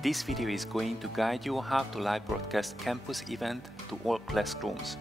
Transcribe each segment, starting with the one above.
This video is going to guide you how to live broadcast campus event to all classrooms.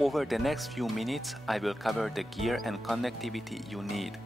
Over the next few minutes, I will cover the gear and connectivity you need,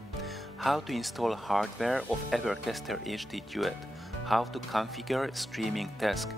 how to install hardware of AVerCaster HD Duet, how to configure streaming task,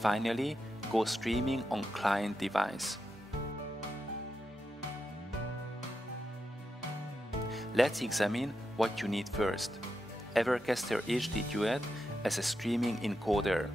finally, go streaming on client device. Let's examine what you need first. AVerCaster HD Duet as a streaming encoder,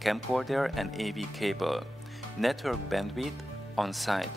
camcorder and AV cable, network bandwidth on site.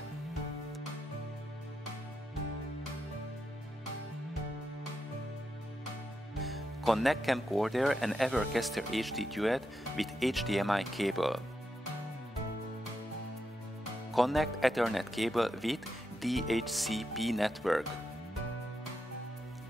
Connect camcorder and AVerCaster HD Duet with HDMI cable. Connect Ethernet cable with DHCP network.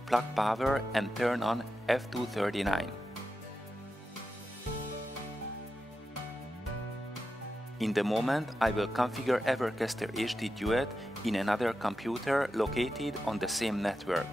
Plug power and turn on F239. In the moment, I will configure AVerCaster HD Duet in another computer located on the same network.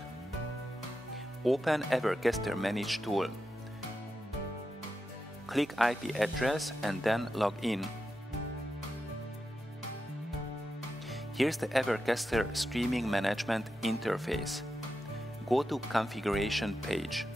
Open AVerCaster Manage tool. Click IP address and then log in. Here's the AVerCaster Streaming Management interface. Go to Configuration page.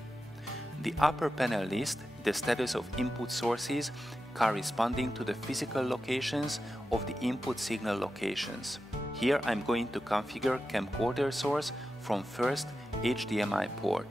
The upper panel lists the status of input sources corresponding to the physical locations of the input signal locations. Here I'm going to configure camcorder source from first HDMI port.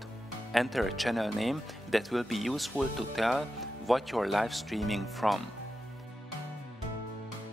Enter a channel name that will be useful to tell what you're live streaming from.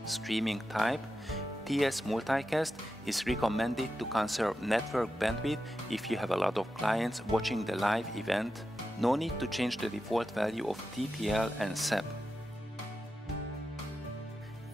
Streaming type TS Multicast is recommended to conserve network bandwidth if you have a lot of clients watching the live event. No need to change the default value of TTL and SAP.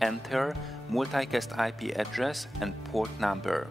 Enter multicast IP address and port number.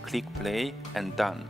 Click play and done.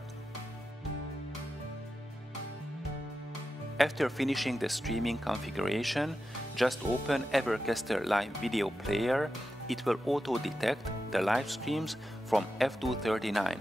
After finishing the streaming configuration, just open AVerCaster Live Video Player. It will auto-detect the live streams from F239.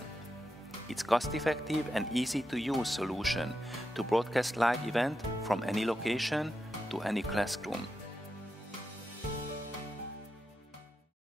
It's cost-effective and easy-to-use solution to broadcast live event from any location to any classroom.